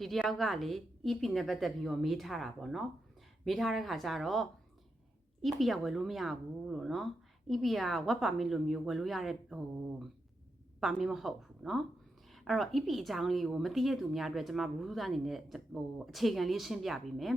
ဒီတယောက်ကလေ EP နဲ့ပတ်သက်ပြီးတော့မေးထားတာပေါ့နော်မေးထားတဲ့ခါကျတော့ EP ကဝယ်လို့မရဘူးလို့နော် EP က web permit လိုမျိုးဝယ်လို့ရတဲ့ဟို permit မဟုတ်ဘူးနော်အဲ့တော့ EP အကြောင်းလေးကိုမသိရသူများအတွက်ကျွန်မဘူးသားအနေနဲ့ဟိုအခြေခံလေးရှင်းပြပေးမယ်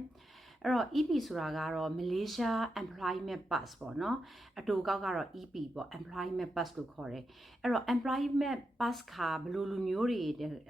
အဲ့တော့ EP ဆိုတာကတော့ Malaysia Employment Pass ပေါ့เนาะအတူကောက်ကတော့ EP ပေါ့ Employment Pass လို့ခေါ်တယ်အဲ့တော့ Employment Pass ခါဘယ်လိုလူမျိုးတွေ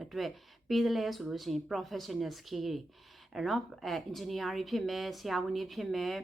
အတွက်ပေးတယ်လဲဆိုလို့ရှိရင် professional skill တွေအဲ့တော့အဲ engineer တွေဖြစ်မယ်ဆရာဝန်တွေဖြစ်မယ်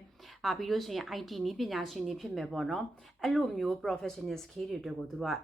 အာပြီးလို့ရှိရင် IT နည်းပညာရှင်တွေဖြစ်မယ်ပေါ့နော်အဲ့လိုမျိုး professional skill တွေအတွက်ကိုသူတို့က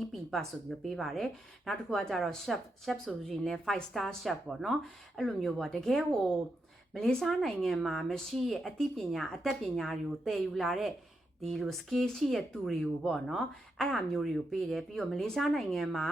EP pass ဆိုပြီးတော့ပေးပါတယ်နောက်တစ်ခုကကြတော့ chef chef ဆိုရင်လည်း5 star chef ပေါ့နော်အဲ့လိုမျိုးပေါ့တကယ်ဟို မလေးရှားနိုင်ငံမှာမရှိရဲ့အသိပညာအသက်ပညာတွေကိုတည်ယူလာတဲ့ဒီလို skill ရှိတဲ့သူတွေကိုပေါ့နော်အဲ့ဒါမျိုးတွေကိုပေးတယ်ပြီးတော့မလေးရှားနိုင်ငံမှာ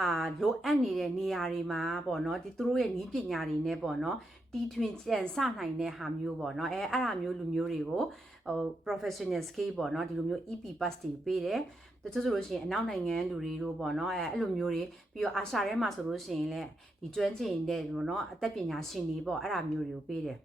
အာလိုအပ်နေတဲ့နေရာတွေမှာပေါ့နော်ဒီသူတို့ရဲ့နည်းပညာတွေနဲ့ပေါ့နော် တီထွင်ကြံစနိုင်တဲ့ဟာမျိုးပေါ့နော်အဲအဲ့ဒါမျိုးလူမျိုးတွေကိုဟို professional skill ပေါ့နော်ဒီလိုမျိုး EP pass တွေပေးတယ်တချို့ဆိုလို့ရှိရင်အနောက်နိုင်ငံလူတွေတို့ပေါ့နော်အဲအဲ့လိုမျိုးတွေပြီးတော့အာရှထဲမှာဆိုလို့ရှိရင်လည်းဒီကျွမ်းကျင်တဲ့ပေါ့နော်အသက်ပညာရှင်တွေပေါ့အဲ့ဒါမျိုးတွေကိုပေးတယ်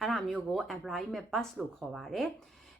အဲ့ဒါမျိုးကို employment pass လို့ခေါ်ပါတယ်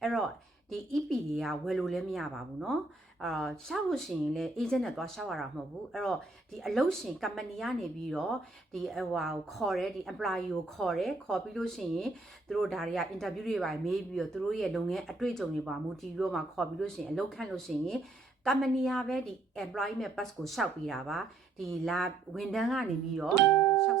အဲ့တော့ ဒီ EP တွေကဝယ်လို့လည်းမရပါဘူးเนาะအာရှောက်လို့ရှိရင်လည်း agent နဲ့သွားရှောက်ရတာမဟုတ်ဘူးအဲ့တော့ဒီအလုပ်ရှင် company ကနေပြီးတော့ဒီဟိုဟာကိုခေါ်တယ်ဒီ employee ကိုခေါ်တယ်ခေါ်ပြီးလို့ရှိရင်သူတို့ဒါတွေက interview တွေပါမေးပြီးတော့သူတို့ရဲ့လုပ်ငန်းအတွေ့အကြုံတွေပါမူတည်လို့မှခေါ်ပြီးလို့ရှိရင်အလုပ်ခန့်လို့ရှိရင် company ကပဲဒီ employment pass ကိုရှောက်ပေးတာပါဒီလာဝန်ထမ်းကနေပြီးတော့ရှောက်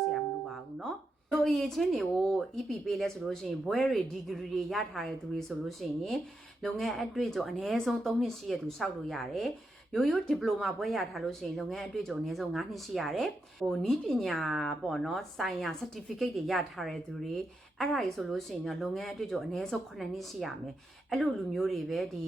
เสียမလို့ပါဘူးเนาะ တို့အရေးချင်းတွေကို EP ပေးလဲဆိုလို့ရှိရင်ဘွဲတွေ degree တွေရထားတဲ့သူတွေဆိုလို့ရှိရင်လုပ်ငန်းအတွေ့အကြုံအနည်းဆုံး3နှစ်ရှိရသူရှောက်လို့ရတယ်ရိုးရိုးဒီပလိုမာဘွဲရထားလို့ရှိရင်လုပ်ငန်းအတွေ့အကြုံအနည်းဆုံး9နှစ်ရှိရတယ်ဟိုနီးပညာပေါ့နော်ဆိုင်ရာ certificate တွေရထားတဲ့သူတွေအဲ့ဒါကြီးဆိုလို့ရှိရင်တော့လုပ်ငန်းအတွေ့အကြုံအနည်းဆုံး9နှစ်ရှိရမယ်အဲ့လိုလူမျိုးတွေပဲဒီ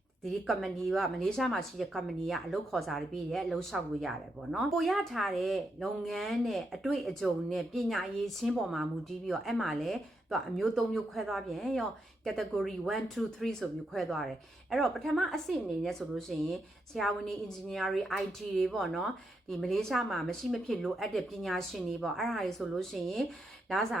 ဒီ company ကမလေးရှားမှာရှိတဲ့ company ကအလုပ်ခေါ်စာတွေပြီးတယ်အလုပ်လျှောက်လို့ရတယ်ပေါ့နော်ကိုရထားတဲ့လုပ်ငန်းနဲ့အတွေ့အကြုံနဲ့ပညာရေးချင်းပေါ်မှာမူတည်ပြီးတော့အဲ့မှာလည်းသူအမျိုးသုံးမျိုးခွဲသွားပြန်ရော category 1 2 3ဆိုပြီးခွဲသွားတယ်အဲ့တော့ပထမအဆင့်အနေနဲ့ဆိုလို့ရှိရင်ဆရာဝန်တွေ engineer တွေ IT တွေပေါ့နော်ဒီမလေးရှားမှာမရှိမဖြစ်လိုအပ်တဲ့ပညာရှင်တွေပေါ့အဲ့ဒါတွေဆိုလို့ရှိရင်လာစာ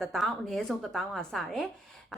1000အနည်းဆုံး1000ကစတယ်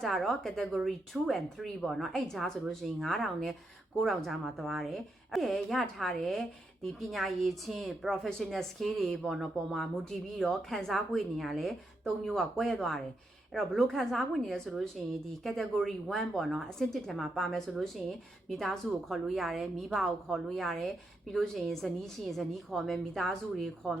ကြတော့ category 2 and 3ပေါ့နော်အဲ့ကြားဆိုလို့ရှိရင်9000နဲ့9000ကြားမှာသွားတယ်အဲ့ရထားတဲ့ဒီပညာရေးချင်း professional skill တွေပေါ့နော်ပုံမှာမူတည်ပြီးတော့ခန်းစား권နေရလဲ၃မျိုးကကွဲသွားတယ်အဲ့တော့ဘလို့ခန်းစား권နေလဲဆိုလို့ရှိရင်ဒီ category 1ပေါ့နော်အဆင့်1ထဲမှာပါမယ်ဆိုလို့ရှိရင်မိသားစုကိုခေါ်လို့ရတယ်မိဘကိုခေါ်လို့ရတယ်ပြီးလို့ရှိရင်ဇနီးရှိရင်ဇနီးခေါ်မယ်မိသားစုတွေခေါ်မ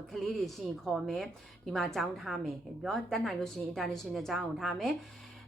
ယ်ကလေးတွေရှိရင်ခေါ်မယ်ဒီမှာကြောင်းထားမယ်ပြောတက်နိုင်လို့ရှိရင် international ကြောင်းကိုထားမယ်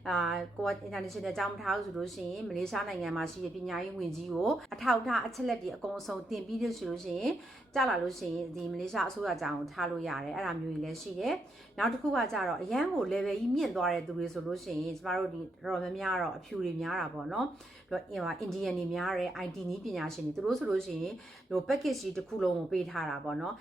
အာကိုက international အကြောင်းမထားဘူးဆိုလို့ရှိရင်မလေးရှားနိုင်ငံမှာရှိတဲ့ပညာရေးဝန်ကြီးကိုအထောက်အထားအချက်လက်တွေအကုန်အစုံတင်ပြီးလို့ဆိုလို့ရှိရင်ကြာလာလို့ရှိရင်ဒီမလေးရှားအစိုးရအကြောင်းကိုထားလို့ရတယ်အဲ့ဒါမျိုးကြီးလည်းရှိတယ်နောက်တစ်ခုကကြတော့အရန်ကို level ကြီးမြင့်သွားတဲ့သူတွေဆိုလို့ရှိရင်ကျမတို့ဒီတော်များများတော့အဖြူတွေများတာပေါ့နော်ပြီးတော့ဟို Indian တွေများတယ် IT နည်းပညာရှင်တွေသူတို့ဆိုလို့ရှိရင်ဟို package ကြီးတစ်ခုလုံးကိုပေးထားတာပေါ့နော်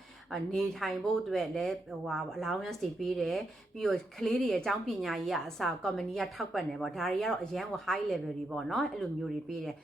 နေထိုင်ဖို့အတွက်လည်းဟိုဟာ allowance တွေပေးတယ်ပြီးတော့ကလေးတွေရဲ့အကြောင်းပညာရေးကအစ company ကထောက်ပံ့တယ်ပေါ့ဒါတွေကတော့အရန်ကို high level တွေပေါ့နော်အဲ့လိုမျိုးတွေပေးတယ်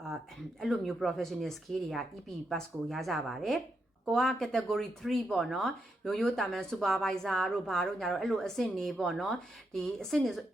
အာအဲ့လိုမျိုး professional skill တွေက EP pass ကိုရကြပါတယ် ကိုက category 3ပေါ့နော်ရိုးရိုးတာမန် supervisor တို့ဘာတို့ညာတို့အဲ့လိုအဆင့်နေပေါ့နော်ဒီအဆင့်နေဆို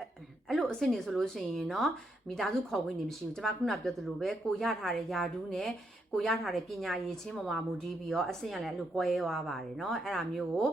အဲ့လိုအဆင့်နေဆိုလို့ရှိရင်နော်မိသားစုခေါ်ဝင်နေမရှိဘူးကျွန်မခုနပြောသလိုပဲကိုရထားတဲ့ယာဒူးနဲ့ကိုရထားတဲ့ပညာရည်ချင်းပေါ်မှာမူတည်ပြီးတော့အဆင့်ရလည်းအဲ့လိုကွဲသွားပါတယ်နော်အဲ့ဒါမျိုးကို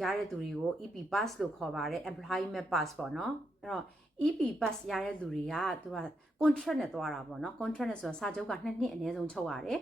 ရတဲ့သူတွေကို EP pass လို့ခေါ်ပါတယ် employment pass ပေါ့နော်အဲ့တော့ EP pass ရတဲ့သူတွေကသူက contract နဲ့သွားတာပေါ့နော် contract နဲ့ဆိုတာစာချုပ်က2နှစ်အနည်းဆုံးချုပ်ရတယ်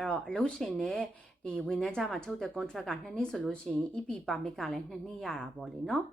အဲ့တော့အလုပ်ရှင်နဲ့ဒီဝန်ထမ်းကြားမှာချုပ်တဲ့ contract က2နှစ်ဆိုလို့ရှိရင် EP permit ကလည်း2နှစ်ရတာပေါ့လေနော်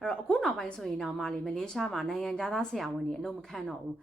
အဲ့တော့အခုနောက်ပိုင်းဆိုရင်တော့မလေးမလေးရှားမှာနိုင်ငံသားဆရာဝန်တွေအလုပ်မခန့်တော့ဘူး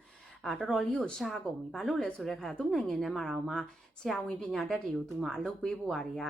အာတော်တော်လေးကိုရှားကုန်ပြီဘာလို့လဲဆိုတဲ့ခါကျသူ့နိုင်ငံထဲမှာတော့မှဆရာဝန်ပညာတတ်တွေကိုသူမှအလုပ်ပေးဖို့ဟာတွေက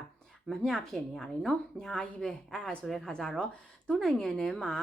မမျှဖြစ်နေရတယ်နော်အများကြီးပဲအဲ့ဒါဆိုတဲ့ခါကျတော့သူ့နိုင်ငံထဲမှာ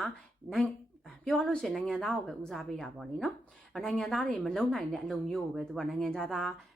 နိုင် ပြောလို့ရှိရင်နိုင်ငံသားကိုပဲဦးစားပေးတာပေါ့လေနော်နိုင်ငံသားတွေမလုံနိုင်တဲ့အလုပ်မျိုးကိုပဲသူကနိုင်ငံသား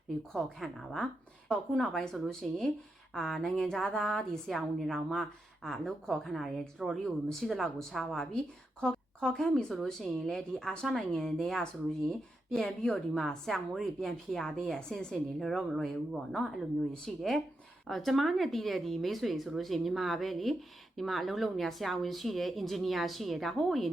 တွေခေါ်ခန့်တာပါအခုနောက်ပိုင်းဆိုလို့ရှိရင်အာနိုင်ငံသားဒီဆရာဝန်တွေတောင်မှအာအလုပ်ခေါ်ခန့်တာတွေတော်တော်လေးကိုမရှိသလောက်ကိုရှားသွားပြီခေါ်ခေါ်ခန့်ပြီဆိုလို့ရှိရင်လည်းဒီအာရှနိုင်ငံတွေကဆိုလို့ရှိရင်ပြန်ပြီးတော့ဒီမှာဆရာမိုးတွေပြန်ဖြေရသေးရဲ့အဆင့်ဆင့်တွေလောတော့မလွယ်ဘူးပေါ့နော်အဲ့လိုမျိုးတွေရှိတယ်အော် ကျမနဲ့တည်တဲ့ဒီမိတ်ဆွေဆိုလို့ရှိရင်မြန်မာပဲလေဒီမှာအလုံးလုံးညာဆရာဝန်ရှိတယ်အင်ဂျင်နီယာရှိတယ်ဒါဟိုးအရင်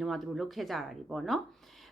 တော့သူတို့လုပ်ခဲ့ကြတာဒီပေါ့နော်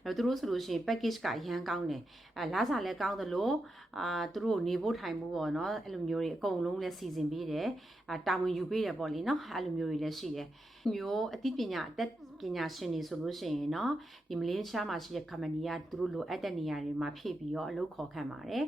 အဲ့တော့သူတို့ဆိုလို့ရှိရင် package ကအရန်ကောင်းတယ်အဲလာစားလည်းကောင်းသလိုအာသူတို့နေဖို့ထိုင်ဖို့ပေါ့နော်အဲ့လိုမျိုးတွေအကုန်လုံးလည်းစီစဉ်ပေးတယ်အာတာဝန်ယူပေးတယ်ပေါ့လေနော်အဲ့လိုမျိုးတွေလည်းရှိတယ်မျိုးအသိပညာအသက်ပညာရှင်တွေဆိုလို့ရှိရင်เนาะဒီမလေးရှားမှာရှိတဲ့ company ကသူတို့လိုအပ်တဲ့နေရာတွေမှာဖြည့်ပြီးတော့အလုပ်ခေါ်ခံပါတယ်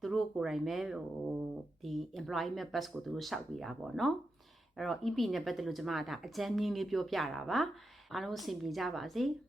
သူတို့ကိုယ်တိုင်ပဲဟိုဒီ employment pass ကိုသူတို့လျှောက်ပေးတာပေါ့နော်အဲ့တော့ EP နဲ့ပတ်သက်လို့ကျွန်မဒါအကြမ်းမြင့်လေးပြောပြတာပါအားလုံးအဆင်ပြေကြပါစေ။